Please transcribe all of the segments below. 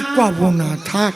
কব না, থাক।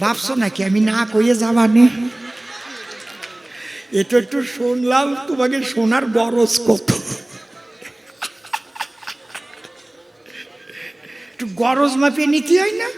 ভাবছ নাকি আমি না কইয়ে যাবানি? এটা একটু শুনলাম, তোমাকে শোনার গরজ কত? একটু গরজ মাপিয়ে নিতে হয় না?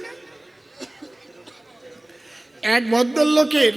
এক ভদ্রলোকের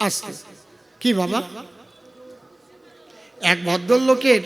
আসতে। কি বাবা? এক ভদ্রলোকের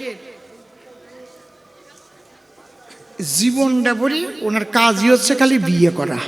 জীবনটা পরি ওনার কাজই হচ্ছে খালি বিয়ে করা।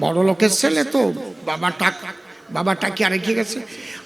বড় লোকের ছেলে তো, বাবা টাকা, বাবা টাকি আর রেখে গেছে,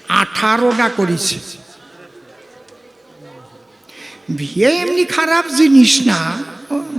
আঠারোটা করেছে। বিয়ে এমনি খারাপ জিনিস না।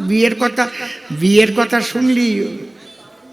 বিয়ের কথা বিয়ের কথা শুনলি,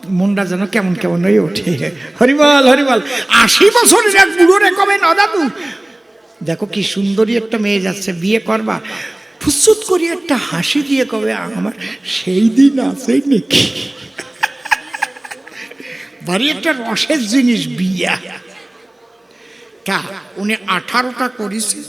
মনটা যেন কেমন কেমন হয়ে ওঠে। হরিবল হরিবল আশি বছরের এক বুড়ো রে কবে না দাদু? দেখো কি সুন্দরী একটা মেয়ে যাচ্ছে, বিয়ে করবা। ফুসুত করি একটা হাসি দিয়ে কবে, আমার সেই দিন আছে নাকি? বাড়ি একটা রসের জিনিস, বিয়া। তা, উনি আঠারোটা করেছে।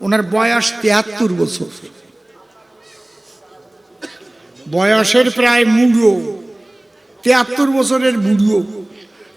ওনার বয়স তেহাত্তর বছর। বয়সের প্রায় মুড়ো। তেহাত্তর বছরের বুড়ো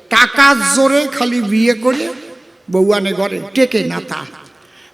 টাকার জোরে খালি বিয়ে করে বউয়ানে ঘরে টেকে না তা।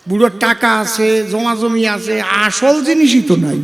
বুড়োর টাকা আছে, জমা জমি আছে, আসল জিনিসই তো নাই।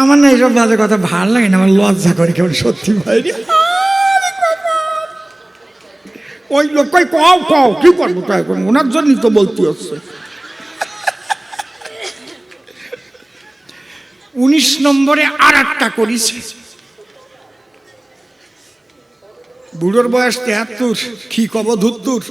আমার না এইসব বাজে কথা ভালো লাগে না, আমার লজ্জা করে কেমন সত্যি ভাই ওই লোক কই কও কও, কি করব তো এখন ওনার জন্যই তো বলতে হচ্ছে। উনিশ নম্বরে আর একটা করিছে। বুড়োর বয়স তেহাত্তর, কি কব ধুত্তুর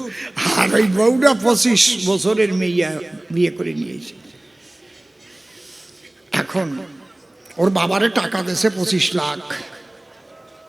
আর ওই বউটা পঁচিশ বছরের মেয়ে বিয়ে করে নিয়েছে। এখন ওর বাবারে টাকা দেছে পঁচিশ লাখ।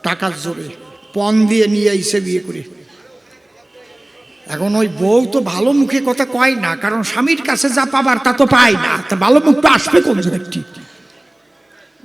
টাকার জোরে পণ দিয়ে নিয়ে আইসে বিয়ে করে। এখন ওই বউ তো ভালো মুখে কথা কয় না, কারণ স্বামীর কাছে যা পাবার তা তো পায় না। তা ভালো মুখ তো আসবে কোন জায়গাটি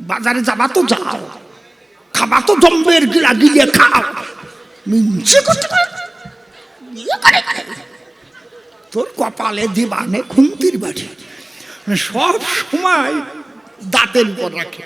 বাজারে যাবা তো যাও, খাবা তো জম্বের গিলা গিলে খাও। মিঞ্চে। তোর কপালে দিবানে খুন্তির বাড়ি। সব সময় দাঁতের উপর রাখে।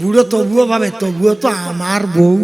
বুড়ো তবুও ভাবে, তবুও তো আমার বউ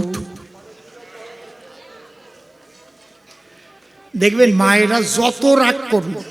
দেখবেন মায়েরা যত রাগ করুক,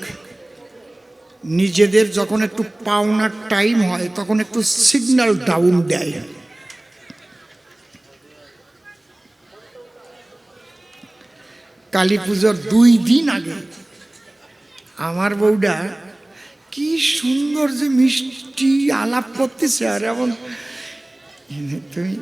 নিজেদের যখন একটু পাওনার টাইম হয়, তখন একটু সিগন্যাল ডাউন দেয়। কালী পুজোর দুই দিন আগে, আমার বউটা কি সুন্দর যে মিষ্টি আলাপ করতেছে, আর এমন তুমি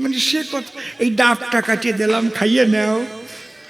মানে সে কথা এই ডাবটা কাটিয়ে দিলাম, খাইয়ে নাও,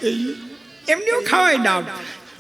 এই, এমনিও খাওয়াই ডাব,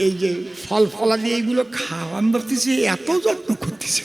এই যে ফল ফলা দিয়ে এইগুলো খাওয়ান ধরতেছে, এত যত্ন করতেছে?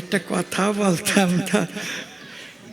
একটা কথা বলতাম তা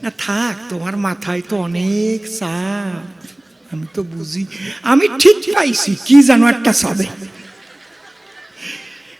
না থাক তোমার মাথায় তো অনেক চাপ। আমি তো বুঝি আমি ঠিক পাইছি কি জানো একটা চাবে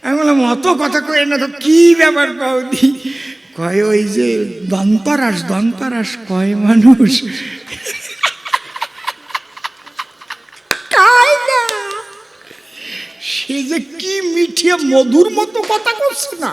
আমি বললাম অত কথা কয়ে না তো কি ব্যাপার কৌদি কয় ওই যে দন্তরাস দন্তরাস কয় মানুষ। সে যে কি মিঠিয়ে মধুর মতো কথা করছে না।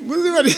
বুঝতে পারি?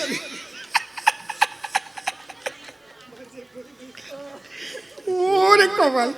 ওরে কপাল।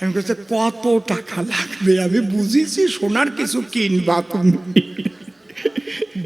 আমি বলছি, কত টাকা লাগবে? আমি বুঝেছি সোনার কিছু কিনবা তুমি।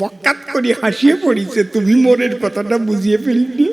বকাত করে হাসিয়ে পড়িছে, তুমি মনের কথাটা বুঝিয়ে ফেলনি?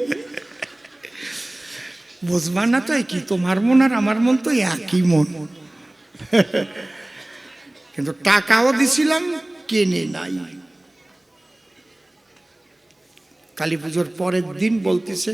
বুঝবা না তো কি তোমার মন আর আমার মন তো একই মন। কিন্তু টাকাও দিছিলাম, কেনে নাই। কালী পুজোর পরের দিন বলতেছে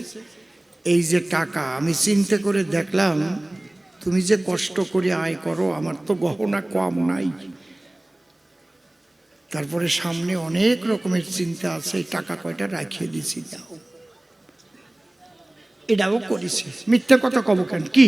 এই যে টাকা আমি চিন্তা করে দেখলাম, তুমি যে কষ্ট করে আয় করো, আমার তো গহনা কম নাই। তারপরে সামনে অনেক রকমের চিন্তা আছে টাকা কয়টা রাখিয়ে দিছি, দাও। এটাও করেছে। মিথ্যে কথা কব কেন? কি?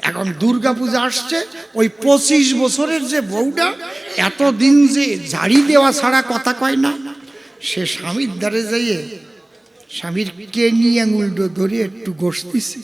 এখন দুর্গা পূজা আসছে, ওই পঁচিশ বছরের যে বউটা, এতদিন যে ঝাড়ি দেওয়া ছাড়া কথা কয় না, সে স্বামীর দ্বারে যাইয়ে স্বামীর কে নিয়ে আঙুলটো ধরে একটু গোসতিছে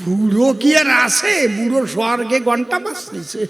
বুড়ো কি আর আছে? বুড়ো স্বর্গে ঘণ্টা বাজতেছে।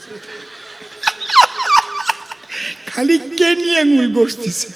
খালি কে নিয়ে আঙুল বসতেছে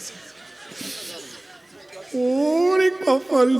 ওরে কপাল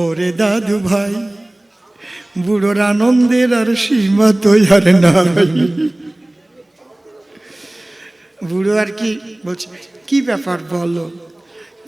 ওরে দাদু ভাই, বুড়োর আনন্দের আর সীমা তো আর নাই। বুড়ো আর কি বলছে, কি ব্যাপার বলো?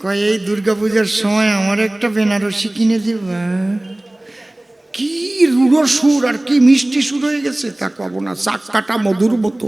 কয়, এই দুর্গাপূজার সময় আমার একটা বেনারসি কিনে দিবা কি রুড়ো সুর আর কি মিষ্টি সুর হয়ে গেছে তা কব না চাক কাটা মধুর মতো।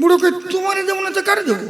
বুড়োকে তোমার দেবো না তো কারে দেবো?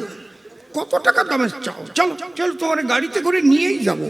কত টাকা দামের চাও? চলো চলো তোমার গাড়িতে করে নিয়েই যাব।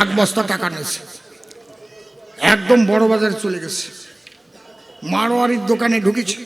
এক বস্তা টাকা নিয়েছে। একদম বড় বাজারে চলে গেছে। মারোয়ারির দোকানে ঢুকেছে।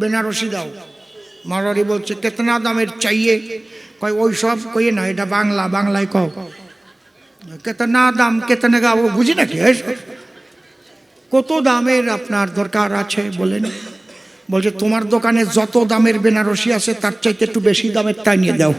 বেনারসি দাও। মারোয়ারি বলছে, কেতনা দামের চাইয়ে? কয়, ওই সব কইয়ে না, এটা বাংলা, বাংলায় কও। কেতনা দাম, কেতনে গাবো বুঝি নাকি? কত দামের আপনার দরকার আছে? বলেন বলছে, তোমার দোকানে যত দামের বেনারসি আছে, তার চাইতে একটু বেশি দামের তাই নিয়ে দাও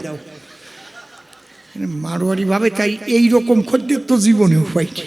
মারোয়ারি ভাবে তাই এই রকম তো জীবনে পাইনি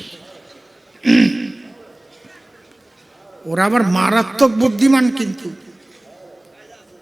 ওরা আবার মারাত্মক বুদ্ধিমান কিন্তু।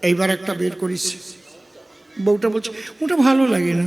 এইবার একটা বের করিস বউটা বলছে, ওটা ভালো লাগে না।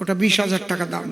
ওটা বিশ হাজার টাকা দাম।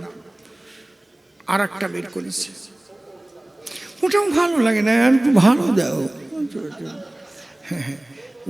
আর একটা বের করিস ওটাও ভালো লাগে না আর ভালো দাও।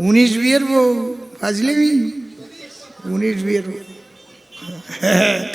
উনিশ বিয়ের বউ বুঝলি উনিশ বিয়ের বউ।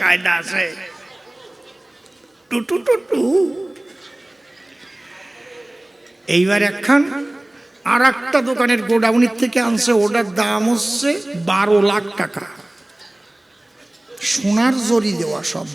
কায়দা আছে। টুটু। এইবার একখান আর একটা দোকানের গোডাউনের থেকে আনছে, ওটার দাম হচ্ছে বারো লাখ টাকা। সোনার জরি দেওয়া সব।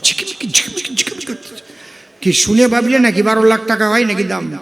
কি শুনে ভাবলে নাকি বারো লাখ টাকা হয় নাকি দাম?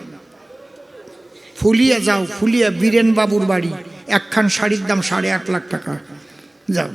ফুলিয়া যাও, ফুলিয়া বীরেন বাবুর বাড়ি। একখান শাড়ির দাম সাড়ে আট লাখ টাকা। যাও।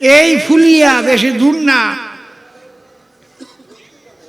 এই ফুলিয়া, বেশি দূর না।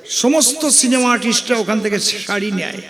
সমস্ত সিনেমা আর্টিস্টরা ওখান থেকে শাড়ি নেয়।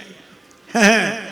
হ্যাঁ।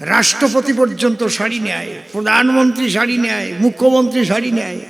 রাষ্ট্রপতি পর্যন্ত শাড়ি নেয় প্রধানমন্ত্রী শাড়ি নেয় মুখ্যমন্ত্রী শাড়ি নেয়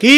কি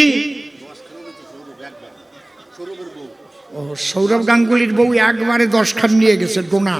ও সৌরভ গাঙ্গুলির বউ একবারে দশখান নিয়ে গেছে ডোনা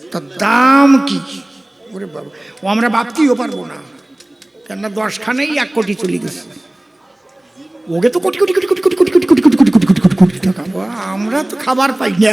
তার দাম কি ওরে বাবা ও আমরা ভাবতেও পারব না কেননা দশখানেই এক কোটি চলে গেছে ওকে তো কোটি কোটি কোটি কোটি কোটি কোটি কোটি কোটি কোটি কোটি কোটি কোটি কোটি টাকা আমরা তো খাবার পাই না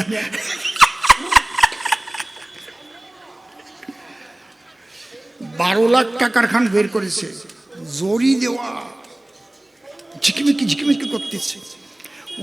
বারো লাখ টাকার খান বের করেছে। জরি দেওয়া। ঝিকিমিকি ঝিকিমিকি করতেছে।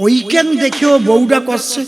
ওইখান দেখেও বউটা করছে।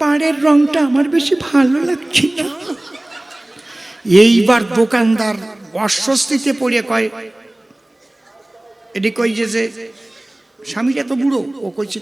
পাড়ের রংটা আমার বেশি ভালো লাগছে না। এইবার দোকানদার অস্বস্তিতে পড়ে কয়, এটি কই যে যে, স্বামীটা তো বুড়ো। ও কইছে,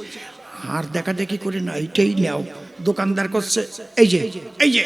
আর দেখা দেখি করে না, এইটাই নাও। দোকানদার করছে, এই যে এই যে।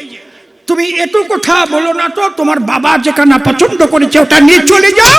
তুমি এত কথা বলো না তো, তোমার বাবা যেখানে পছন্দ করেছে, ওটা নিয়ে চলে যাও।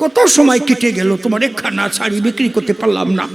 কত সময় কেটে গেল, তোমার একখানা শাড়ি বিক্রি করতে পারলাম না।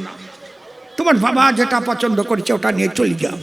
তোমার বাবা যেটা পছন্দ করেছে, ওটা নিয়ে চলে যাও।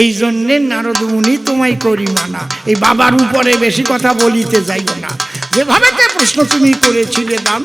এই জন্যে নারদ মুনি তোমায় করি মানা, এই বাবার উপরে বেশি কথা বলিতে যাইব না। যেভাবে কে প্রশ্ন তুমি করেছিলে দাম,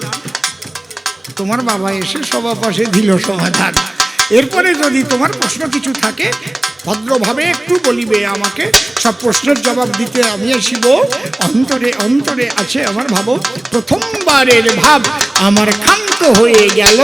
তোমার বাবা এসে সবার পাশে দিল সমাধান। এরপরে যদি তোমার প্রশ্ন কিছু থাকে ভদ্রভাবে একটু বলিবে আমাকে। সব প্রশ্নের জবাব দিতে আমি আসিব। অন্তরে অন্তরে আছে আমার ভাব। প্রথমবারের ভাব আমার ক্ষান্ত হয়ে গেল।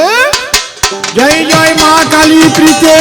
জয় জয় মা কালী প্রীতে।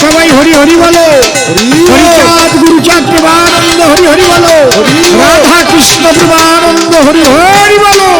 সবাই হরি হরি বলো। গুরু গুরুচাঁদ প্রভানন্দ হরি হরি বলো। রাধা কৃষ্ণ প্রভানন্দ হরি হরি বলো।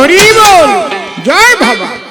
হরি বল। জয় বাবা।